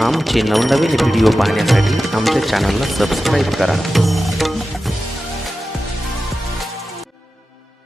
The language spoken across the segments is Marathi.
आमचे नवनवीन व्हिडिओ पाहण्यासाठी आमच्या चॅनलला सबस्क्राईब करा.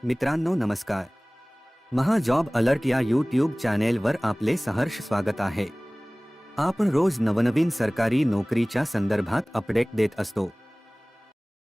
मित्रांनो नमस्कार. महा जॉब अलर्ट या यूट्यूब चॅनेलवर आपले सहर्ष स्वागत आहे. आपण रोज नवनवीन सरकारी नोकरीच्या संदर्भात अपडेट देत असतो.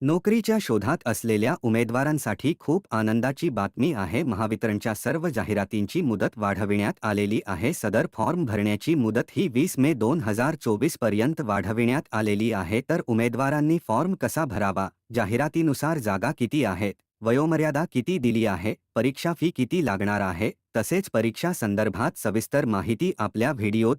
नोकरीच्या शोधात असलेल्या उमेदवारांसाठी खूप आनंदाची बातमी आहे. महावितरणच्या सर्व जाहिरातींची मुदत वाढविण्यात आलेली आहे. सदर फॉर्म भरण्याची मुदत ही वीस मे दोन हजार चोवीसपर्यंत वाढविण्यात आलेली आहे. तर उमेदवारांनी फॉर्म कसा भरावा? जाहिरातीनुसार जागा किती आहेत? वयोमर्यादा किती दिली आहे? परीक्षा फी किती लागणार आहे? तसेच परीक्षा संदर्भात सविस्तर माहिती आपल्या व्हिडिओत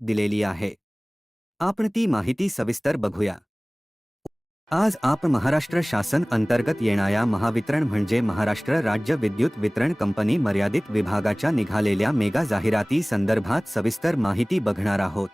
दिलेली आहे. आपण ती माहिती सविस्तर बघूया. आज आपण महाराष्ट्र शासन अंतर्गत येणाऱ्या महावितरण म्हणजे महाराष्ट्र राज्य विद्युत वितरण कंपनी मर्यादित विभागाच्या निघालेल्या मेगा जाहिराती संदर्भात सविस्तर माहिती बघणार आहोत.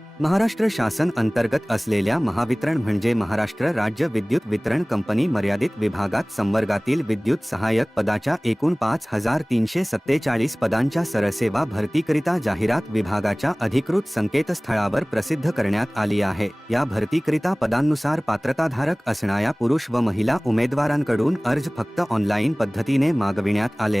महाराष्ट्र शासन अंतर्गत असलेल्या महावितरण म्हणजे महाराष्ट्र राज्य विद्युत वितरण कंपनी मर्यादित विभागात संवर्गातील विद्युत सहाय्यक पदाच्या एकूण पाच हजार तीनशे सत्तेचाळीस पदांच्या सरसेवा भरतीकरिता जाहिरात विभागाच्या अधिकृत संकेतस्थळावर प्रसिद्ध करण्यात आली आहे. या भरतीकरिता पदांनुसार पात्रताधारक असणाऱ्या पुरुष व महिला उमेदवारांकडून अर्ज फक्त ऑनलाईन पद्धतीने मागविण्यात आले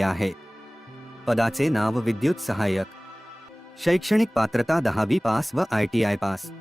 आहे. पदाचे नाव विद्युत सहाय्यक. शैक्षणिक पात्रता दहावी पास व I T I pass.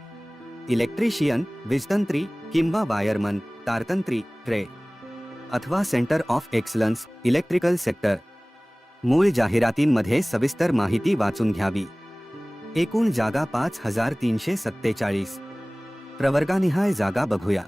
Electrician वीजतंत्री किंवा वायरमन तारतंत्री ट्रे. अथवा centre of excellence electrical sector. मूळ जाहिरातींमध्ये सविस्तर माहिती वाचून घ्यावी. एकूण जागा पाच हजार तीनशे सत्तेचाळीस. प्रवर्गानिहाय जागा बघूया.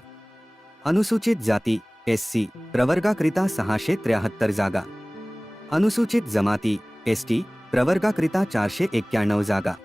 अनुसूचित जाती एस सी. प्रवर्गाकरिता सहाशे त्र्याहत्तर जागा. अनुसूचित जमाती एस टी. प्रवर्गाकरिता चारशे एक्क्याण्णव जागा.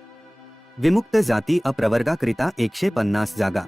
विमुक्त जाती अप्रवर्गाकरिता एकशे पन्नास जागा.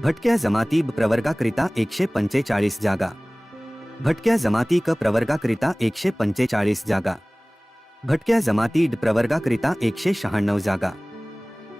भटक्या जमाती ब प्रवर्गाकरिता एकशे पंचेचाळीस जागा. भटक्या जमाती क प्रवर्गाकरिता एकशे पंचेचाळीस जागा. भटक्या जमाती ड प्रवर्गाकरिता एकशे शहाण्णव जागा.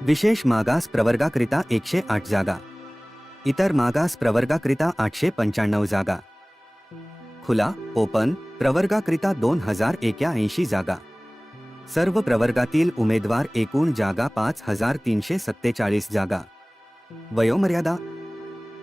विशेष मागास प्रवर्गाकरिता एकशे आठ जागा. इतर मागास प्रवर्गाकरिता आठशे पंच्याण्णव जागा. खुला ओपन प्रवर्गाकरिता दोन हजार एक्याऐंशी जागा. सर्व प्रवर्गातील उमेदवार एकूण जागा पाच हजार तीनशे सत्तेचाळीस जागा. वयोमर्यादा.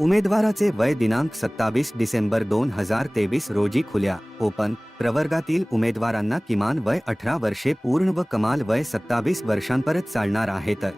उमेदवाराचे वय दिनांक सत्तावीस डिसेंबर दोन हजार तेवीस रोजी खुल्या. ओपन. प्रवर्गातील उमेदवारांना किमान वय अठरा वर्षे पूर्ण व कमाल वय सत्तावीस वर्षांपरत चालणार आहे तर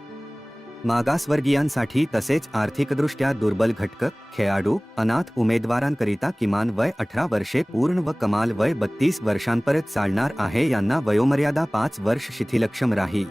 मागासवर्गीयांसाठी तसेच आर्थिकदृष्ट्या दुर्बल घटक खेळाडू अनाथ उमेदवारांकरिता किमान वय अठरा वर्षे पूर्ण व कमाल वय बत्तीस वर्षांपर्यंत चालणार आहे यांना वयोमर्यादा पाच वर्ष शिथिलक्षम राहील.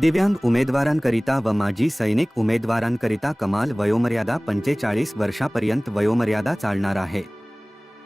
दिव्यांग उमेदवारांकरिता व माजी सैनिक उमेदवारांकरिता कमाल वयोमर्यादा पंचेचाळीस वर्षापर्यंत वयोमर्यादा चालणार आहे.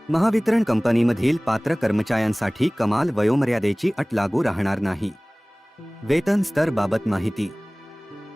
महावितरण कंपनीमधील पात्र कर्मचाऱ्यांसाठी कमाल वयोमर्यादेची अट लागू राहणार नाही. वेतन स्तर बाबत माहिती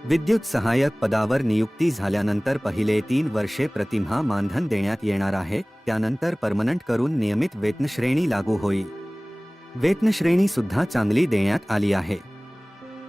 विद्युत सहाय्यक पदावर नियुक्ती झाल्यानंतर पहिले तीन वर्षे प्रतिमा मानधन देण्यात येणार आहे त्यानंतर परमनंट करून नियमित वेतनश्रेणी लागू होईल. वेतनश्रेणी सुद्धा चांगली देण्यात आली आहे.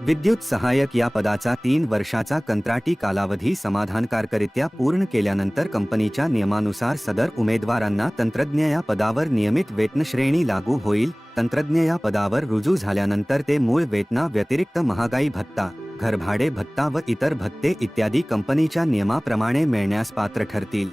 विद्युत सहाय्यक या पदाचा तीन वर्षाचा कंत्राटी कालावधी समाधानकारकरित्या पूर्ण केल्यानंतर कंपनीच्या नियमानुसार सदर उमेदवारांना तंत्रज्ञ या पदावर नियमित वेतनश्रेणी लागू होईल तंत्रज्ञ या पदावर रुजू झाल्यानंतर ते मूळ वेतना व्यतिरिक्त महागाई भत्ता घरभाडे भत्ता व इतर भत्ते इत्यादी कंपनीच्या नियमाप्रमाणे मिळण्यास पात्र ठरतील.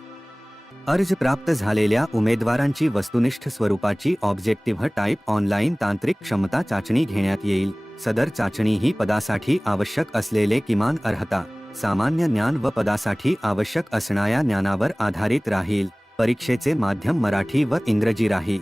अर्ज प्राप्त झालेल्या उमेदवारांची वस्तुनिष्ठ स्वरूपाची ऑब्जेक्टिव्ह टाईप ऑनलाईन तांत्रिक क्षमता चाचणी घेण्यात येईल. सदर चाचणी ही पदासाठी आवश्यक असलेले किमान अर्हता सामान्य ज्ञान व पदासाठी आवश्यक असणाऱ्या ज्ञानावर आधारित राहील. परीक्षेचे माध्यम मराठी व इंग्रजी राहील.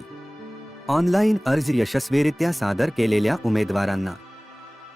ऑनलाईन अर्ज यशस्वीरित्या सादर केलेल्या उमेदवारांना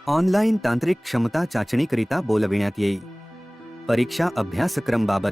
ऑनलाईन तांत्रिक क्षमता चाचणीकरिता बोलविण्यात येईल. परीक्षा अभ्यासक्रम बाबत.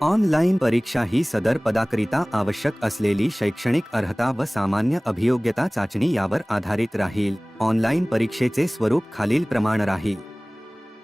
ऑनलाईन परीक्षा ही सदर पदाकरिता आवश्यक असलेली शैक्षणिक अर्हता व सामान्य अभियोग्यता चाचणी यावर आधारित राहील. ऑनलाईन परीक्षेचे स्वरूप खालील प्रमाण राहील.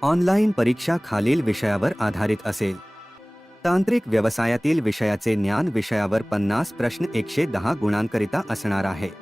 ऑनलाईन परीक्षा खालील विषयावर आधारित असेल. तांत्रिक व्यवसायातील विषयाचे ज्ञान विषयावर पन्नास प्रश्न एकशे दहा गुणांकरिता असणार आहे.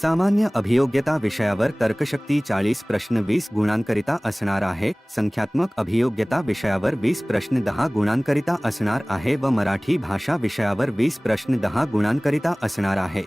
सामान्य अभियोग्यता विषयावर तर्कशक्ती चाळीस प्रश्न वीस गुणांकरिता असणार आहे संख्यात्मक अभियोग्यता विषयावर वीस प्रश्न दहा गुणांकरिता असणार आहे व मराठी भाषा विषयावर वीस प्रश्न दहा गुणांकरिता असणार आहे.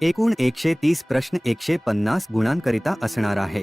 एकूण एकशे तीस प्रश्न एकशे पन्नास गुणांकरिता असणार आहे.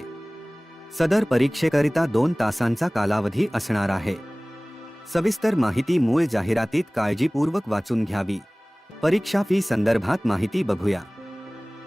सदर परीक्षेकरिता दोन तासांचा कालावधी असणार आहे. सविस्तर माहिती मूळ जाहिरातीत काळजीपूर्वक वाचून घ्यावी. परीक्षा फी संदर्भात माहिती बघूया.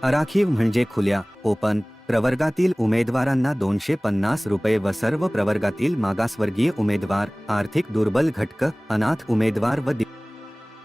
अराखीव म्हणजे खुल्या ओपन प्रवर्गातील उमेदवारांना दोनशे पन्नास रुपये व सर्व प्रवर्गातील मागासवर्गीय उमेदवार आर्थिक दुर्बल घटक अनाथ उमेदवार व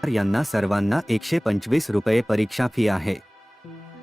यांना सर्वांना एकशे पंचवीस रुपये परीक्षा फी आहे.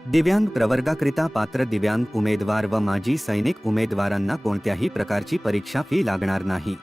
दिव्यांग प्रवर्गाकरिता पात्र दिव्यांग उमेदवार व माजी सैनिक उमेदवारांना कोणत्याही प्रकारची परीक्षा फी लागणार नाही.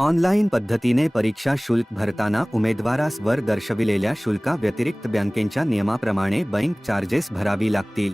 ऑनलाईन पद्धतीने परीक्षा शुल्क भरताना उमेदवारास वर दर्शविलेल्या शुल्का व्यतिरिक्त बँकेच्या नियमाप्रमाणे बँक चार्जेस भरावी लागतील.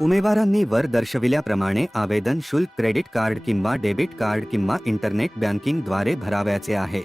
उमेदवारांनी वर दर्शविल्याप्रमाणे आवेदन शुल्क क्रेडिट कार्ड किंवा डेबिट कार्ड किंवा इंटरनेट बँकिंगद्वारे भरावयाचे आहे.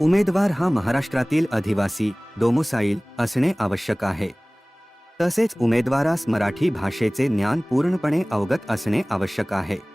उमेदवार हा महाराष्ट्रातील अधिवासी डोमोसाईल असणे आवश्यक आहे. तसेच उमेदवारास मराठी भाषेचे ज्ञान पूर्णपणे अवगत असणे आवश्यक आहे.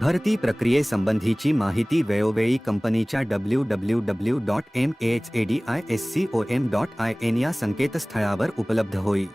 भरती प्रक्रियेसंबंधीची माहिती वेळोवेळी कंपनीच्या W W W dot M H A D I S C O M dot I N या संकेतस्थळावर उपलब्ध होईल.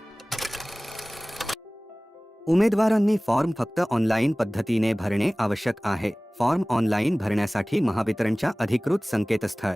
उमेदवारांनी फॉर्म फक्त ऑनलाईन पद्धतीने भरणे आवश्यक आहे. फॉर्म ऑनलाईन भरण्यासाठी महावितरणच्या अधिकृत संकेतस्थळ.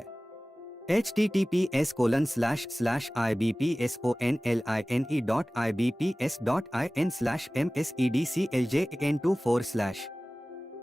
H T T P S colon slash slash I B P S O N L I N E dot I B P S dot I N slash M S E D C L J N two four slash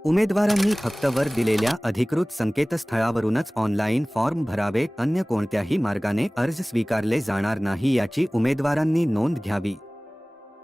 उमेदवारांनी फक्त वर दिलेल्या अधिकृत संकेतस्थळावरूनच ऑनलाईन फॉर्म भरावे अन्य कोणत्याही मार्गाने अर्ज स्वीकारले जाणार नाही याची उमेदवारांनी नोंद घ्यावी.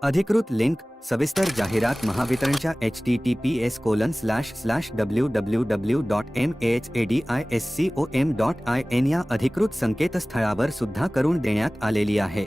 अधिकृत लिंक सविस्तर जाहिरात महावितरणच्या H T T P S colon slash slash W W W dot M H A D I S C O M dot I N या अधिकृत संकेतस्थळावर सुद्धा करून देण्यात आलेली आहे.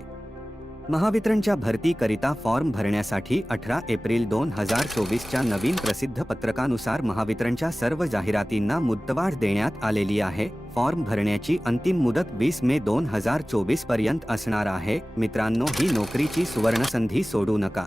महावितरणच्या भरतीकरिता फॉर्म भरण्यासाठी अठरा एप्रिल दोन हजार चोवीसच्या नवीन प्रसिद्ध पत्रकानुसार महावितरणच्या सर्व जाहिरातींना मुदतवाढ देण्यात आलेली आहे. फॉर्म भरण्याची अंतिम मुदत वीस मे दोन हजार चोवीसपर्यंत असणार आहे. मित्रांनो ही नोकरीची सुवर्णसंधी सोडू नका.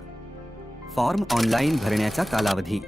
फॉर्म ऑनलाईन भरण्याचा कालावधी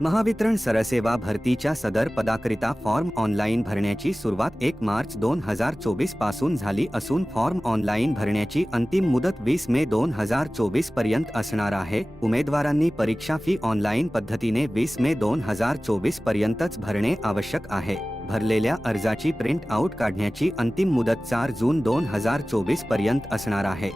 महावितरण सरसेवा भरतीच्या सदर पदाकरिता फॉर्म ऑनलाईन भरण्याची सुरुवात एक मार्च दोन हजार चोवीसपासून झाली असून फॉर्म ऑनलाईन भरण्याची अंतिम मुदत वीस मे दोन हजार चोवीसपर्यंत असणार आहे. उमेदवारांनी परीक्षा फी ऑनलाईन पद्धतीने वीस मे दोन हजार चोवीस पर्यंतच भरणे आवश्यक आहे. भरलेल्या अर्जाची प्रिंट आउट काढण्याची अंतिम मुदत चार जून दोन हजार चोवीसपर्यंत असणार आहे.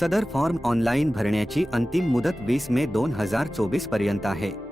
सदर फॉर्म ऑनलाईन भरण्याची अंतिम मुदत वीस मे दोन हजार चोवीसपर्यंत आहे.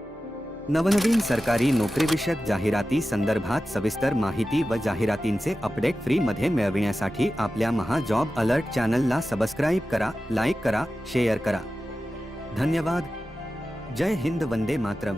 नवनवीन सरकारी नोकरीविषयक जाहिराती संदर्भात सविस्तर माहिती व जाहिरातींचे अपडेट फ्री मध्ये मिळविण्यासाठी आपल्या महाजॉब अलर्ट चॅनलला सबस्क्राईब करा, लाईक करा, शेअर करा. धन्यवाद. जय हिंद, वंदे मातरम.